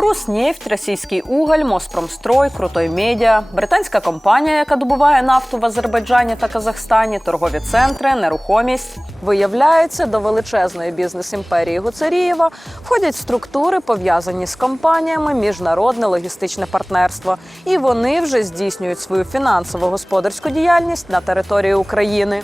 Руснефть, російський уголь, Моспромстрой, Крутой Медіа, британська компанія, яка добуває нафту в Азербайджані та Казахстані, торгові центри, нерухомість. Виявляється, до величезної бізнес-імперії Гуцерієва входять структури, пов'язані з компаніями міжнародне логістичне партнерство, і вони вже здійснюють свою фінансово-господарську діяльність на території України.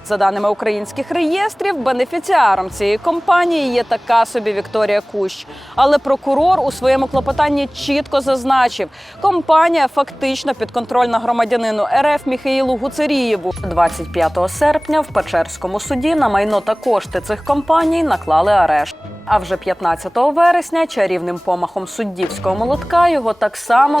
За даними українських реєстрів, бенефіціаром цієї компанії є така собі Вікторія Кущ. Але прокурор у своєму клопотанні чітко зазначив, компанія фактично підконтрольна громадянину РФ Міхаїлу Гуцерієву. 25 серпня в Печерському суді на майно та кошти цих компаній наклали арешт. А вже 15 вересня чарівним помахом суддівського молотка його так само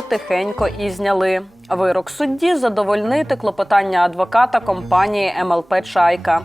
тихенько і зняли. Вирок судді задовольнити клопотання адвоката компанії МЛП Чайка.